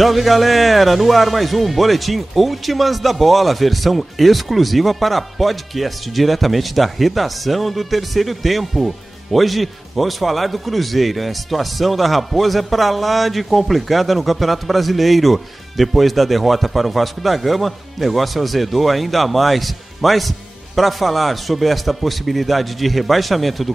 Salve galera! No ar mais um boletim Últimas da Bola, versão exclusiva para podcast, diretamente da redação do terceiro tempo. Hoje vamos falar do Cruzeiro. A situação da Raposa é para lá de complicada no Campeonato Brasileiro. Depois da derrota para o Vasco da Gama, o negócio azedou ainda mais. Mas para falar sobre esta possibilidade de rebaixamento do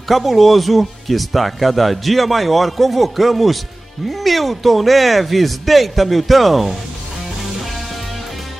cabuloso, que está cada dia maior, convocamos Milton Neves. Deita, Milton!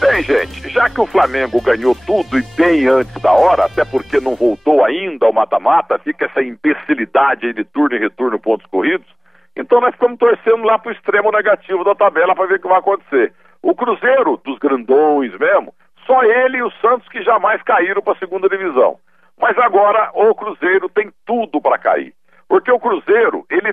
Bem, gente, já que o Flamengo ganhou tudo e bem antes da hora, até porque não voltou ainda ao mata-mata, fica essa imbecilidade aí de turno e retorno pontos corridos, então nós ficamos torcendo lá pro extremo negativo da tabela para ver o que vai acontecer. O Cruzeiro, dos grandões mesmo, só ele e o Santos que jamais caíram para a segunda divisão. Mas agora o Cruzeiro tem tudo para cair. Porque o Cruzeiro, ele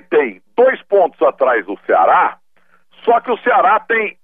tem atrás do Ceará, só que o Ceará tem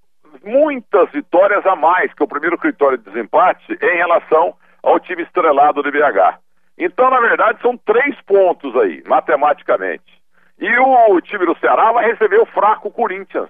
muitas vitórias a mais que o primeiro critério de desempate em relação ao time estrelado do BH. Então, na verdade, são três pontos aí, matematicamente. E o time do Ceará vai receber o fraco Corinthians.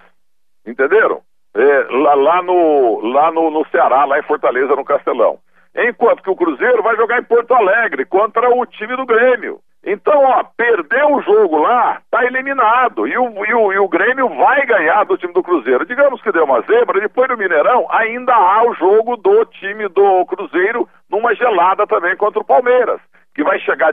Entenderam? É, lá, lá, no, lá no, no Ceará, lá em Fortaleza, no Castelão. Enquanto que o Cruzeiro vai jogar em Porto Alegre contra o time do Grêmio. Então, ó, perdeu o jogo lá, eliminado. E o, e, o, e o Grêmio vai ganhar do time do Cruzeiro. Digamos que deu uma zebra, depois do Mineirão, ainda há o jogo do time do Cruzeiro numa gelada também contra o Palmeiras. Que vai chegar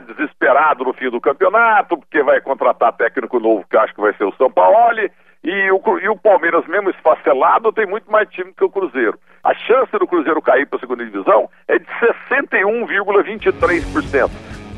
desesperado no fim do campeonato, porque vai contratar técnico novo, que acho que vai ser o São Paulo. E o, e o Palmeiras, mesmo esfacelado, tem muito mais time que o Cruzeiro. A chance do Cruzeiro cair para a segunda divisão é de 61,23%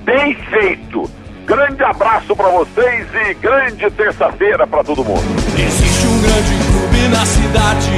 bem feito. Grande abraço para vocês e grande terça-feira para todo mundo. Existe um grande clube na cidade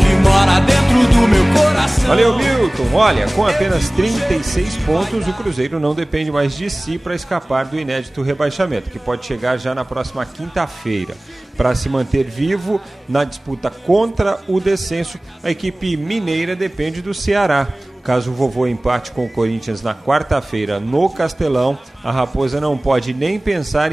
que mora dentro do meu coração. Valeu, Milton. Olha, com apenas 36 pontos, o Cruzeiro não depende mais de si para escapar do inédito rebaixamento, que pode chegar já na próxima quinta-feira. Para se manter vivo na disputa contra o descenso, a equipe mineira depende do Ceará. Caso o vovô empate com o Corinthians na quarta-feira no Castelão, a Raposa não pode nem pensar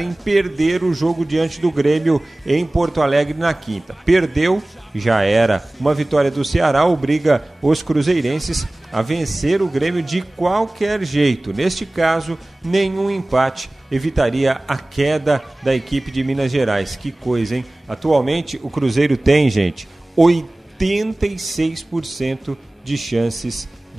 em perder o jogo diante do Grêmio em Porto Alegre na quinta. Perdeu, já era. Uma vitória do Ceará obriga os cruzeirenses a vencer o Grêmio de qualquer jeito. Neste caso, nenhum empate evitaria a queda da equipe de Minas Gerais. Que coisa, hein? Atualmente, o Cruzeiro tem, gente, 86% de chances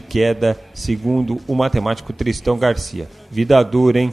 queda, segundo o matemático Tristão Garcia. Vida dura, hein?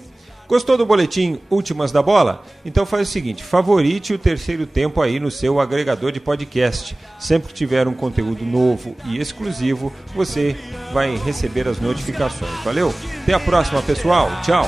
Gostou do boletim Últimas da Bola? Então faz o seguinte, favorite o terceiro tempo aí no seu agregador de podcast. Sempre que tiver um conteúdo novo e exclusivo, você vai receber as notificações. Valeu? Até a próxima, pessoal. Tchau.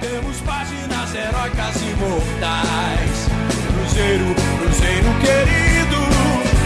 Temos páginas heróicas imortais. Cruzeiro, Cruzeiro querido,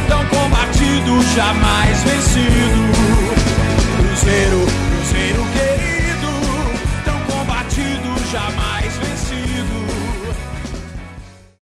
tão combatido, jamais vencido.